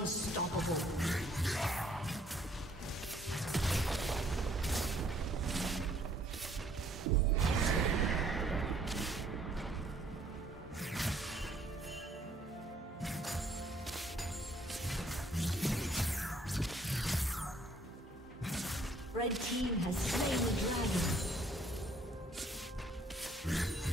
Unstoppable.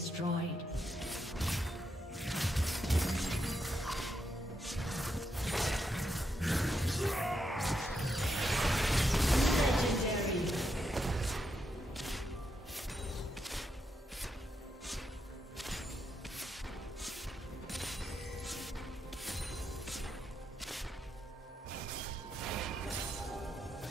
Destroyed.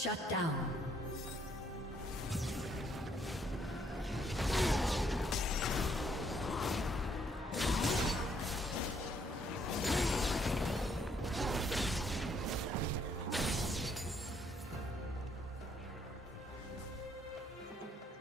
Shut down.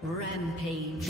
Rampage.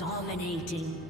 Dominating.